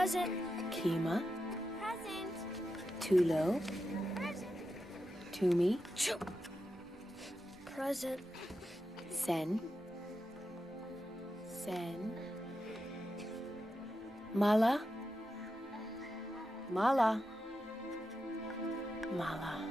Present. Kima, Present. Tulo, Tumi, Present. Sen, Sen, Mala, Mala, Mala.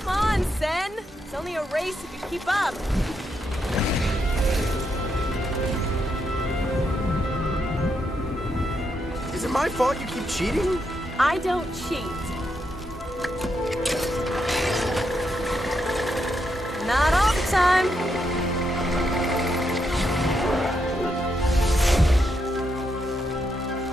Come on, Sen! It's only a race if you keep up. Is it my fault you keep cheating? I don't cheat. Not all the time.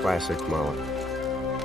Classic Mala.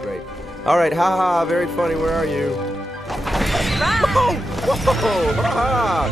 Great. All right, haha, very funny. Where are you? Oh, whoa, haha.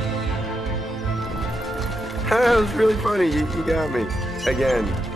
That was really funny. You, you got me again.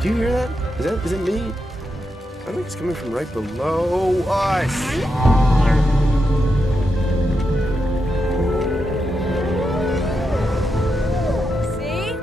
Do you hear that? Is that is it me? I think it's coming from right below us. See?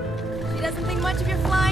She doesn't think much of your flying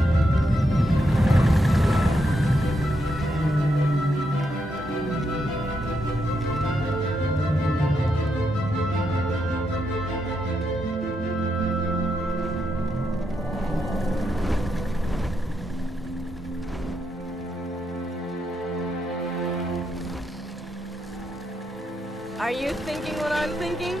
Are you thinking what I'm thinking?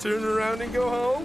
Turn around and go home.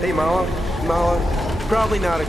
Hey, Mala. Mala. Probably not a.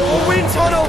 Oh, wind tunnel!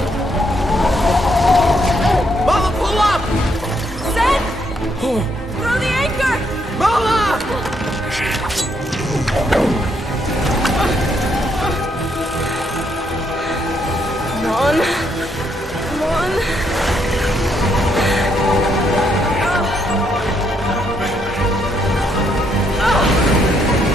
Mala, pull up! Sen! Throw the anchor!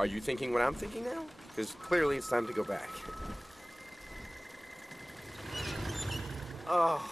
Are you thinking what I'm thinking now? Because clearly it's time to go back. Oh,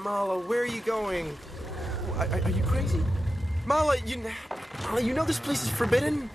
Mala, where are you going? Are, are- you crazy? Mala, you, Mala, you know this place is forbidden?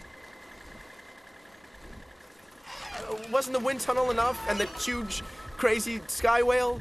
Uh, wasn't the wind tunnel enough? And the huge, crazy sky whale?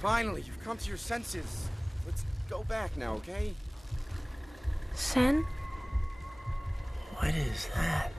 Finally, you've come to your senses. Let's go back now, okay? Sen? What is that?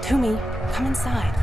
That? Tumi, come inside.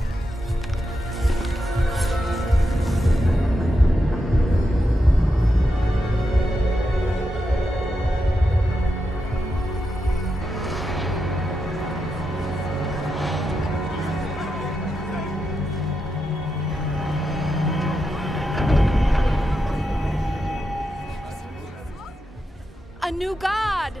A new god!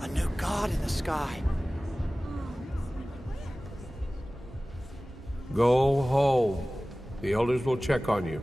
A new god in the sky. Go home. The elders will check on you.